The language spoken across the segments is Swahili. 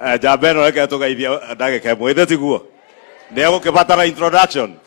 Eh, njamba ĩno reke tũgeithie ndagĩka ĩmwe ithĩ tiguo. Nĩ egũkĩbatara introduction.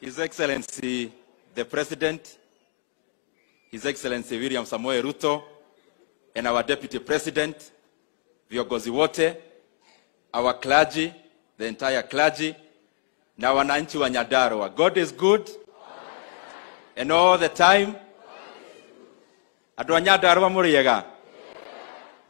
His Excellency the President, His Excellency William Samoei Ruto, and our Deputy President, viongozi wote, our clergy, the entire clergy, na wananchi wa Nyandarua. God is good and all the time. Andu a Nyandarua muriega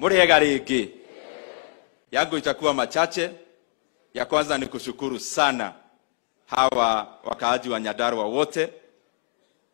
Mũrĩega rĩngĩ? Yangu itakuwa machache. Ya kwanza ni kushukuru sana hawa wakaaji wa Nyandarua wote.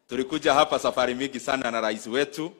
Tulikuja hapa safari mingi sana na rais wetu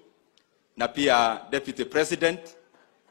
na pia deputy president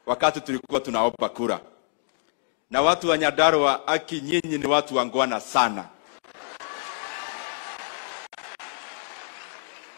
wakati tulikuwa tunaomba kura. Na watu wa Nyandarua, aki nyinyi ni watu wangwana sana,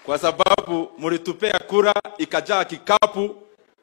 kwa sababu mlitupea kura ikajaa kikapu,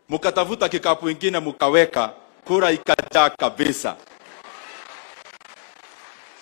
mkatafuta kikapu ingine mkaweka, kura ikajaa kabisa.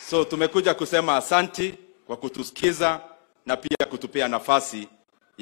So tumekuja kusema asanti kwa kutusikiza na pia kutupea nafasi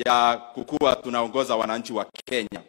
ya kukuwa tunaongoza wananchi wa Kenya.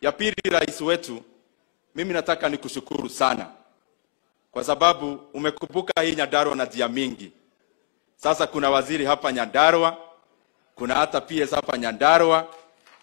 Ya pili, rais wetu, mimi nataka nikushukuru sana. Kwa sababu umekumbuka hii Nyandarua na njia mingi. Sasa kuna waziri hapa Nyandarua, kuna hata PS hapa Nyandarua,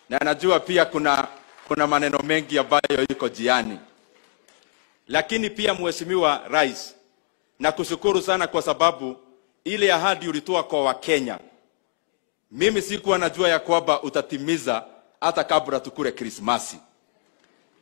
na najua pia kuna, kuna maneno mengi ambayo iko jiani, lakini pia mheshimiwa rais, nakushukuru sana kwa sababu ile ahadi ulitoa kwa Wakenya, mimi sikuwa najua ya kwamba utatimiza hata kabla tukule Krismasi,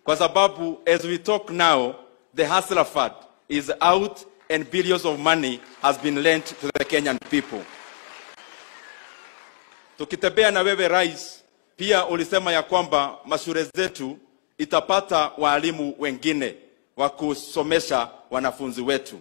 kwa sababu as we talk now the hustler fund is out and billions of money has been lent to the Kenyan people. Tukitembea na wewe rais, pia ulisema ya kwamba mashule zetu itapata walimu wengine wa kusomesha wanafunzi wetu.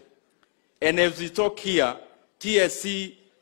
And as we talk here, TSC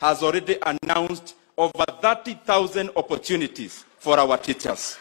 has already announced over 30,000 opportunities for our teachers.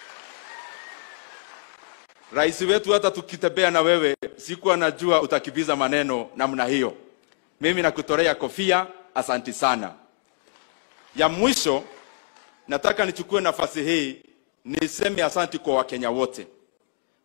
Rais wetu, hata tukitembea na wewe, sikuwa najua utakibiza maneno namna hiyo. Mimi nakutolea kofia, asanti sana. Ya mwisho, nataka nichukue nafasi hii niseme asanti kwa Wakenya wote.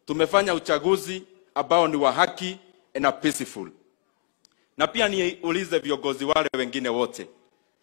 Tumefanya uchaguzi ambao ni wa haki na peaceful na pia niulize viongozi wale wengine wote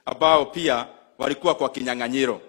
ambao pia walikuwa kwa kinyang'anyiro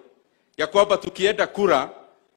ya kwamba tukienda kura,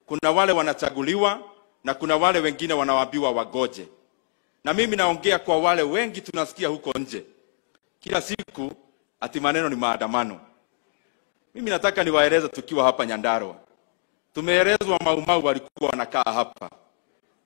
kuna wale wanachaguliwa na kuna wale wengine wanawaambiwa wagoje. Na mimi naongea kwa wale wengi tunasikia huko nje kila siku ati maneno ni maandamano. Mimi nataka niwaeleze, tukiwa hapa Nyandarua tumeelezwa Maumau walikuwa wanakaa hapa.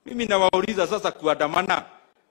Mimi nawauliza sasa, kuandamana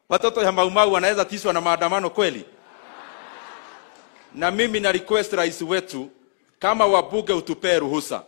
watoto ya Maumau wanaweza tishwa na maandamano kweli? Na mimi na request rais wetu, kama wabunge utupee ruhusa,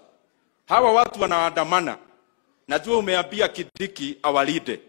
hawa watu wanaandamana. Najua umeambia Kidiki awalide,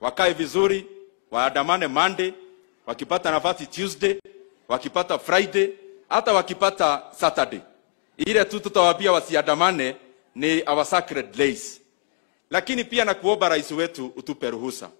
wakae vizuri, waandamane Monday, wakipata nafasi Tuesday, wakipata Friday, hata wakipata Saturday. Ile tu tutawaambia wasiandamane ni our sacred days, lakini pia nakuomba rais wetu utupe ruhusa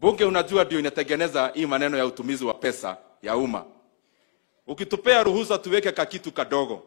Bunge unajua ndio inatengeneza hii maneno ya utumizi wa pesa ya umma. Ukitupea ruhusa tuweke kakitu kadogo,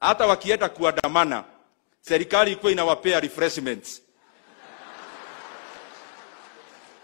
hata wakienda kuandamana, serikali ikuwa inawapea refreshments.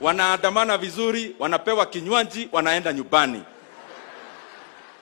Wanaandamana vizuri, wanapewa kinywaji, wanaenda nyumbani.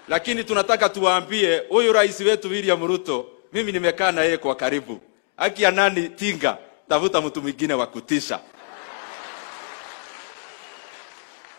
Lakini tunataka tuwaambie huyu rais wetu William Ruto, mimi nimekaa na yeye kwa karibu, haki ya nani tinga, tafuta mtu mwingine wa kutisha.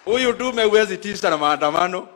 Huyu dume huwezi tisha na maandamano.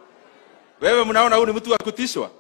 Wewe mnaona huyu ni mtu wa kutishwa?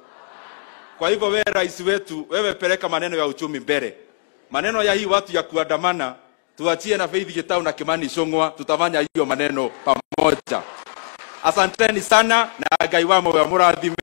Kwa hivyo wewe rais wetu, wewe peleka maneno ya uchumi mbele. Maneno ya hii watu ya kuandamana tuachie na Faith Gitau na Kimani Ichung'wa, tutafanya hiyo maneno pamoja. Asanteni sana na Ngai wa moyo mũrathime